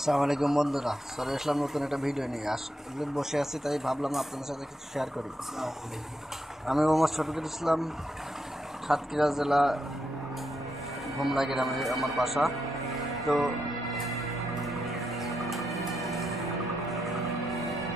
আসসালামু আলাইকুম বন্ধুরা, চলে আসলাম নতুন একটা ভিডিও নিয়ে। আসলে বসে আছি, তাই ভাবলাম আপনাদের সাথে কিছু শেয়ার করি। আমি মোহাম্মদ শফিকুল ইসলাম, সাতক্ষীরা জেলা, ভোমরা গ্রামে আমার বাসা। তো,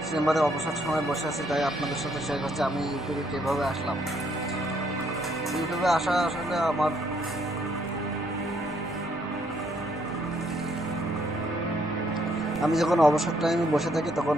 চেম্বারে অবসর সময় বসে আছি, তাই আপনাদের সাথে শেয়ার করছি। আমি ইউটিউবে কীভাবে আসলাম? ইউটিউবে আসা আসলে আমার আমি যখন অবসর টাইমে বসে থাকি, তখন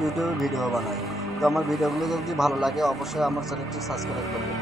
ইউটিউবে ভিডিও বানাই। তো আমার ভিডিওগুলো যদি ভালো লাগে, অবশ্যই আমার চ্যানেলটি সাবস্ক্রাইব করবেন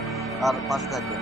আর পাশে থাকবেন।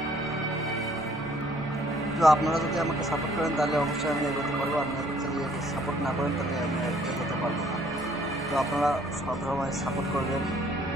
তো আপনারা যদি আমাকে সাপোর্ট করেন, তাহলে অবশ্যই আমি এগোতে পারব। আপনি যদি সাপোর্ট না করেন, তাহলে আমি এগোতে পারব না। তো আপনারা সবসময় সাপোর্ট করবেন,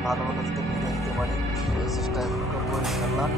ভালো ভালো ভিডিও দিতে পারি এই চেষ্টা করব ইনশাল্লাহ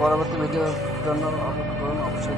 Bu arabası medya tutuklarından Avrupa Kutuları'nın apışa